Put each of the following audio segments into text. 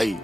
أيوه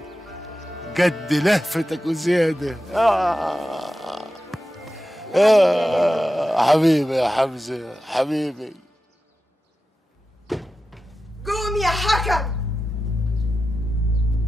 قد لهفتك وزيادة. آه. آه. حبيبي يا حمزة حبيبي. قوم يا حكم.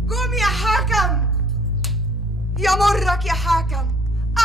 قوم يا حكم. يا مرك يا حكم.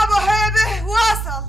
أبو هيبة وصل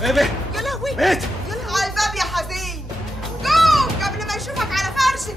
هيبة. يا لهوي. مات على الباب يا حزين. قوم قبل ما يشوفك على فرشك.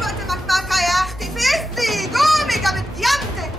وقت مكمكة يا أختي. فزي قومي قبل قيامتك.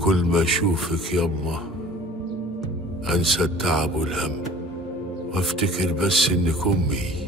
كل ما أشوفك يما أنسى التعب والهم وأفتكر بس إنك أمي.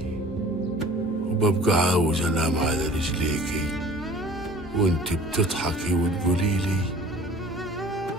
وببقى عاوز أنام على رجليكي وأنت بتضحكي وتقولي لي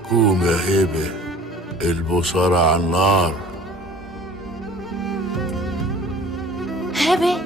قوم يا هيبة البصارة على النار. هبه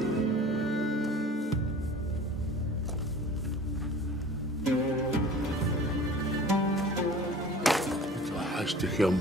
توحشتك يما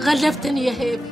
غلبتني يا هبه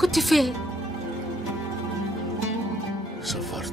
كنت فين؟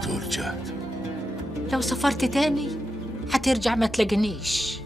سافرت ورجعت لو سافرت تاني هترجع ما تلاقينيش.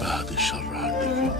بعد الشر عنك يما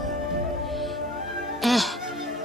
آه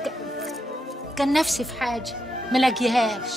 ك- كان نفسي في حاجة ما لاقيهاش.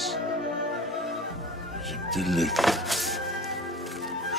جبتلك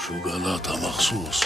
شوكولاتة مخصوص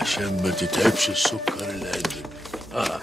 عشان ما تتعبش السكر اللي عندك آه.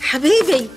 حبيبي.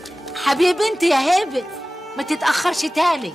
حبيبي انت يا هبه ما تتأخرش تاني.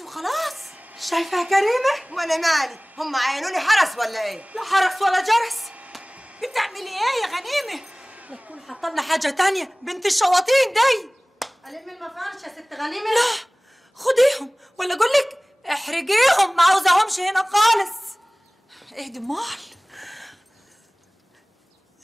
الفرش وخلاص يا كريمة؟ وأنا مالي. هم عينوني حرس ولا إيه؟ لا حرس ولا جرس. بتعملي إيه يا غنيمة؟ لا تكون حاطه لنا حاجة تانية. بنت الشواطين دي. ألم المفارش يا ست غنيمة؟ لا. خديهم. ولا أقول لك احرجيهم ما عاوزاهمش هنا خالص. اهدي مال.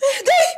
اهدي.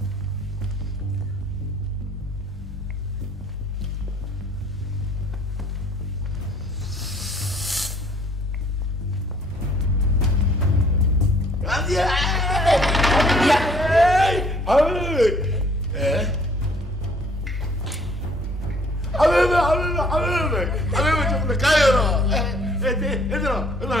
اضرب. اضرب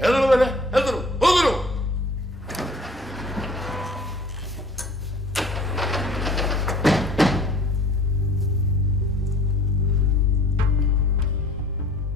اضرب اضرب اضرب. اضرب.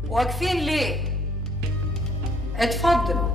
واقفين ليه؟ اتفضلوا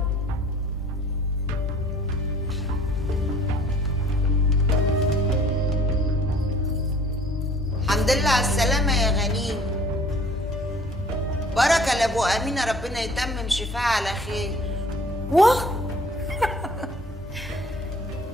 الحمد لله على السلامة يا غنيم بركة لأبو أمينة ربنا يتمم شفاها على خير. واه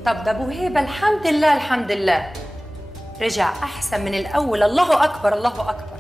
طب ده أبو هيبة الحمد لله الحمد لله. رجع أحسن من الأول. الله أكبر الله أكبر.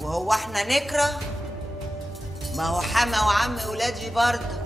وهو إحنا نكره؟ ما هو حما وعم ولادي برضك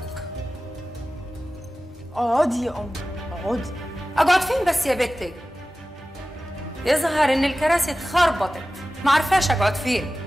اقعدي يا أم اقعدي. أقعد فين بس يا بنتي؟ يظهر إن الكراسي اتخربطت. ما عرفاش أقعد فين.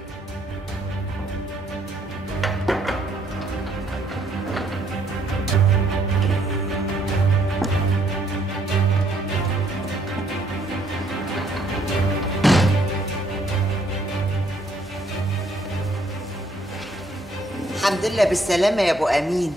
الحمد لله بالسلامة يا أبو أمين.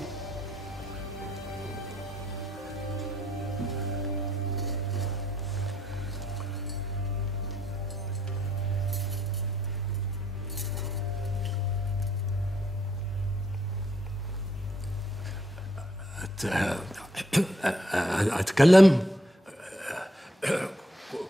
أتكلم؟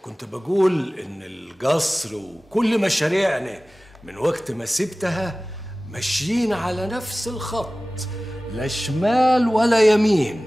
كنت بقول إن القصر وكل مشاريعنا من وقت ما سبتها ماشيين على نفس الخط لا شمال ولا يمين.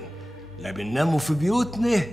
لا بنناموا في بيوتنا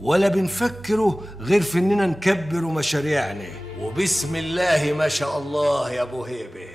ولا بنفكروا غير في إننا نكبروا مشاريعنا. وبسم الله ما شاء الله يا أبو هيبة.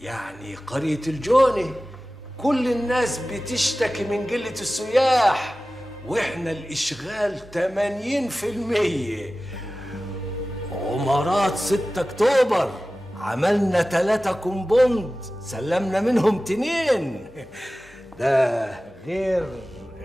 يعني قرية الجوني كل الناس بتشتكي من قلة السياح وإحنا الإشغال 80% عمارات 6 أكتوبر عملنا ثلاثة كومبوند سلمنا منهم تنين. ده غير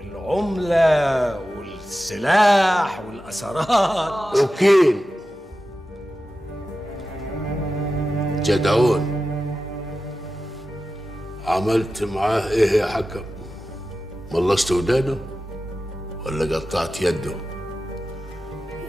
العملة والسلاح والأسرات. وكيل. جدعون عملت معاه إيه يا حكم؟ ملصت ودانه ولا قطعت يده؟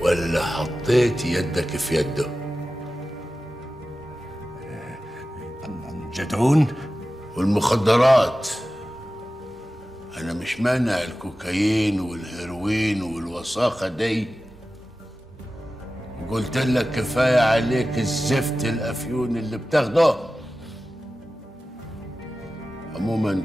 ولا حطيت يدك في يده؟ جدعون والمخدرات. أنا مش مانع الكوكايين والهيروين والوساخة دي. وقلت لك كفاية عليك الزفت الأفيون اللي بتاخده. عموما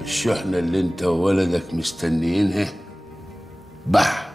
الشحنة اللي انت وولدك مستنيينها. بح.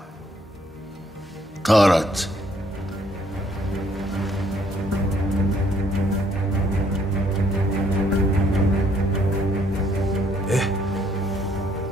طارت.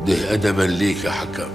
ده ادبا ليك يا حكم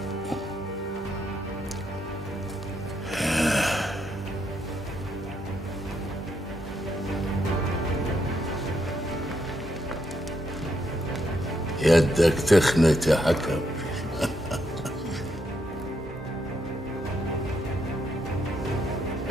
يدك تخنت يا حكم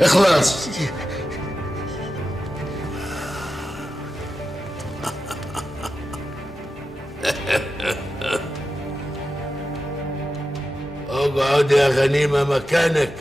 اخلص أقعد يا غنيمة مكانك.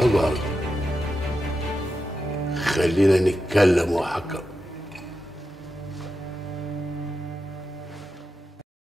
أقعد. خلينا نتكلم وحكم